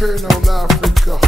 Return on Africa.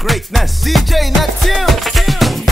Greatness. DJ Neptune.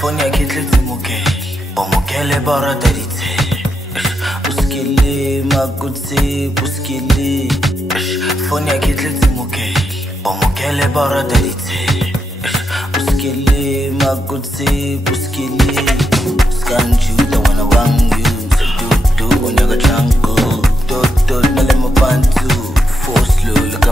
Foni ya kitletse moke o mokele bara daditse uskele makutse buskele Foni ya kitletse moke o mokele bara daditse uskele makutse buskele skanjuda wangu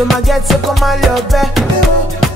ló máa get ṣe kó máa lọ bẹ́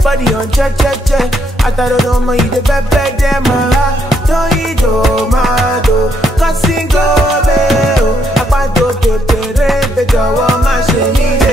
body on jẹ́jẹ́jẹ́ àtàròdò ọmọ ìdè pẹ́pẹ́ dẹ́ máa ha tóyìn tó máa tó kọ́síngò bẹ́ẹ̀ o apá tó kékeré bẹ́ẹ̀ jọ̀wọ́ má ṣe ní léṣeṣe.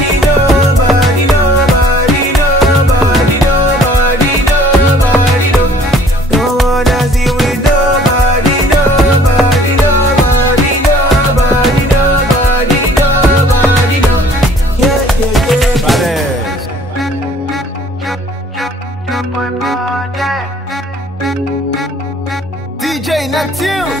DJ Neptune.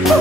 Foni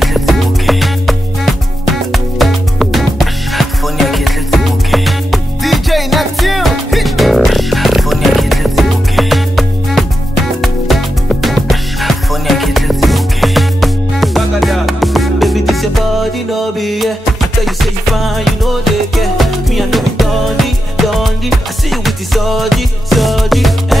tell you, say you fine, you know they get me. I know we done dandy, done. I see you with the surgery, surgery. Eh.